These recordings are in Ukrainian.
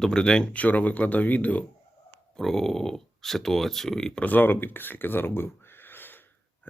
Добрий день. Вчора викладав відео про ситуацію і про заробітки, скільки заробив.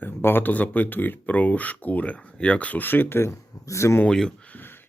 Е, Багато запитують про шкури, як сушити зимою,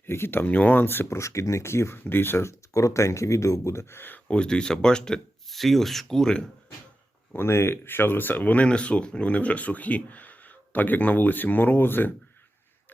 які там нюанси про шкідників. Дивіться, коротеньке відео буде. Ось дивіться, бачите, ці ось шкури, вони, щас, вони не сухнуть, вони вже сухі. Так як на вулиці морози,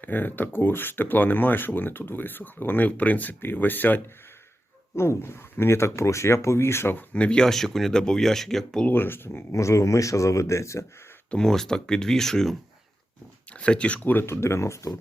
е, такого ж тепла немає, що вони тут висохли. Вони, в принципі, висять. Ну, мені так проще. Я повішав, не в ящику ніде, бо в ящик як положиш, можливо, миша заведеться. Тому ось так підвішую. Це ті шкури тут 90,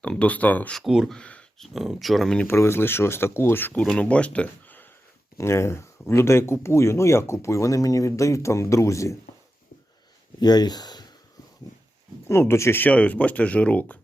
там до 100 шкур. Е, Вчора мені привезли ще ось таку ось шкуру. Ну, бачите, е, в людей купую. Ну, я купую, вони мені віддають там друзі. Я їх ну, дочищаю, бачите, жирок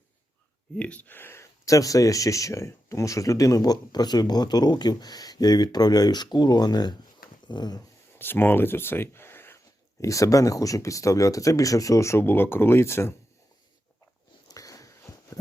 є. Це все я щищаю. Тому що з людиною працюю багато років, я їй відправляю шкуру, а не е, смалець оцей. І себе не хочу підставляти. Це більше всього, що була кролиця.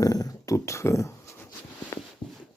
Е, тут е,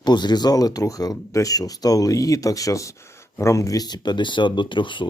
позрізали трохи, дещо вставили її, так зараз грам 250 до 300.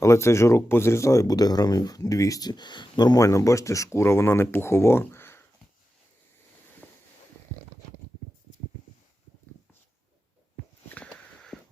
Але цей жирок позрізаю, буде грамів 200. Нормально, бачите, шкура, вона не пухова.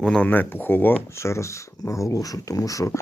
Вона не пухова, ще раз наголошую, тому що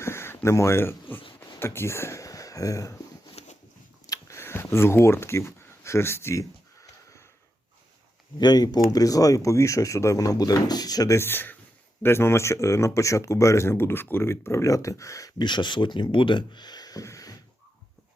немає таких е, згортків шерсті. Я її пообрізаю, повішаю сюди, вона буде ще десь, десь на, е, на початку березня буду шкури відправляти. Більше сотні буде.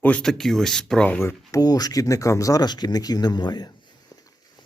Ось такі ось справи. По шкідникам. Зараз шкідників немає.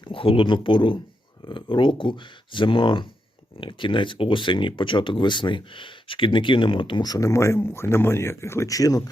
У холодну пору е, року, зима, кінець осені, початок весни. Шкідників немає, тому що немає мухи, немає ніяких личинок.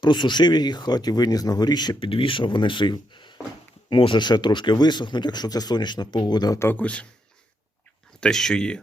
Просушив я їх в хаті, виніс на горіще, підвішав, вони собі може ще трошки висохнуть, якщо це сонячна погода, а так ось те, що є.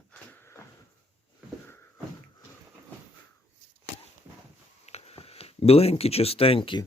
Біленькі, чистенькі,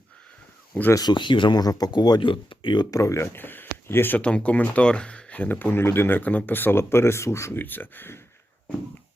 вже сухі, вже можна пакувати і відправляти. Є ще там коментар, я не пам'ятаю людина, яка написала, пересушуються.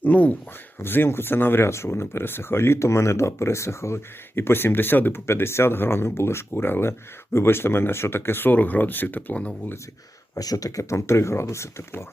Ну, взимку це навряд, що вони пересихали. Літо мене, да, пересихали. І по 70, і по 50 грамів були шкури. Але вибачте мене, що таке 40 градусів тепла на вулиці, а що таке там 3 градуси тепла.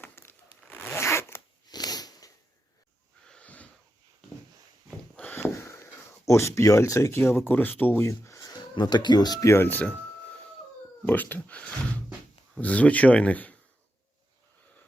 Ось п'яльця, які я використовую. На такі ось п'яльця. Бачите, з звичайних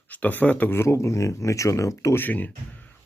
штафеток зроблені, нічого не обточені.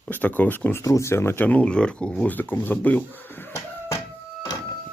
Ось така ось конструкція, натягнув, зверху гвоздиком забив.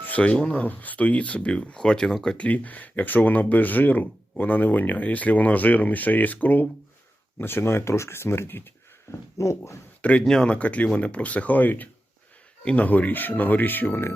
Все, і вона стоїть собі в хаті на котлі. Якщо вона без жиру, вона не воняє. Якщо вона жиром і ще є кров, починає трошки смердіти. Ну, три дня на котлі вони просихають і на горіщі. На горіщі вони,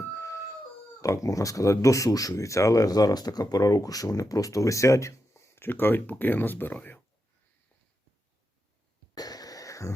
так можна сказати, досушуються. Але зараз така пора року, що вони просто висять, чекають, поки я назбираю.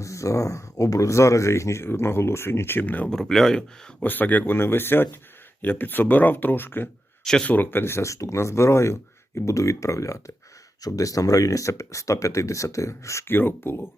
За обру... Зараз я їх наголошую, нічим не обробляю. Ось так як вони висять, я підсобирав трошки. Ще 40-50 штук назбираю і буду відправляти. Щоб десь там в районі 150 шкірок було.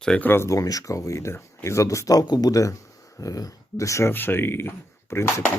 Це якраз два мішка вийде. І за доставку буде е, дешевше, і, в принципі,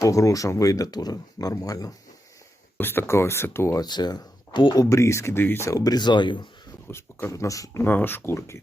по грошам вийде теж нормально. Ось така ось ситуація. По обрізки, дивіться, обрізаю. Ось покажу на, на шкурки.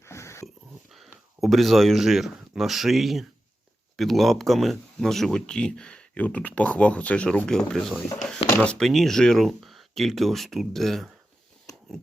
Обрізаю жир на шиї, під лапками, на животі. І отут в пахвах оцей жирок я обрізаю. На спині жиру, тільки ось тут, де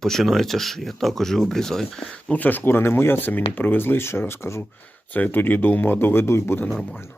починається шия, також і обрізаю. Ну, це шкура не моя, це мені привезли, ще раз кажу. Це я тоді до ума доведу і буде нормально.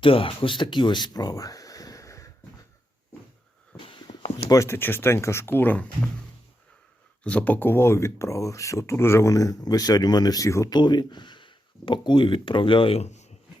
Так, ось такі ось справи. Ось бачите, чистенька шкура. Запакував і відправив. Все, тут вже вони висять у мене всі готові. Пакую, відправляю.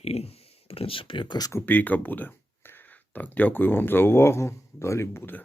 І, в принципі, якась копійка буде. Так, дякую вам за увагу. Далі буде.